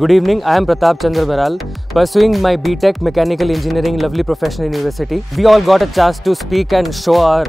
Good evening, I am Pratap Chandra Baral, pursuing my BTech Mechanical Engineering Lovely Professional University. We all got a chance to speak and show our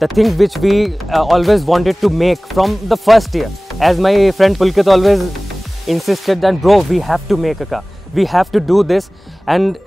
the thing which we uh, always wanted to make from the first year. As my friend Pulkit always insisted that bro, we have to make a car. We have to do this and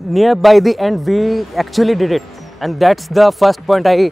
near by the end we actually did it. And that's the first point I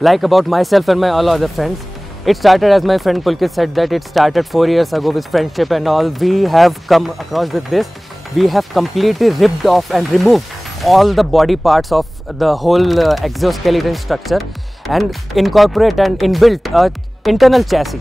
like about myself and my all other friends it started as my friend Pulkit said that it started four years ago with friendship and all. We have come across with this. We have completely ripped off and removed all the body parts of the whole uh, exoskeleton structure and incorporate and inbuilt a internal chassis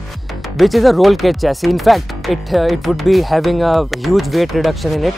which is a roll cage chassis. In fact, it, uh, it would be having a huge weight reduction in it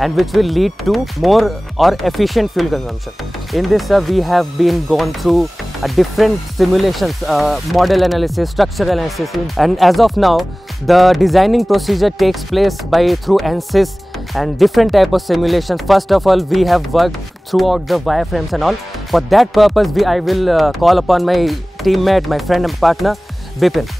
and which will lead to more or efficient fuel consumption. In this, uh, we have been gone through different simulations, uh, model analysis, structural analysis, and as of now, the designing procedure takes place by through ANSYS and different type of simulations. First of all, we have worked throughout the wireframes and all. For that purpose, we I will uh, call upon my teammate, my friend and partner, Bipin.